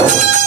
You.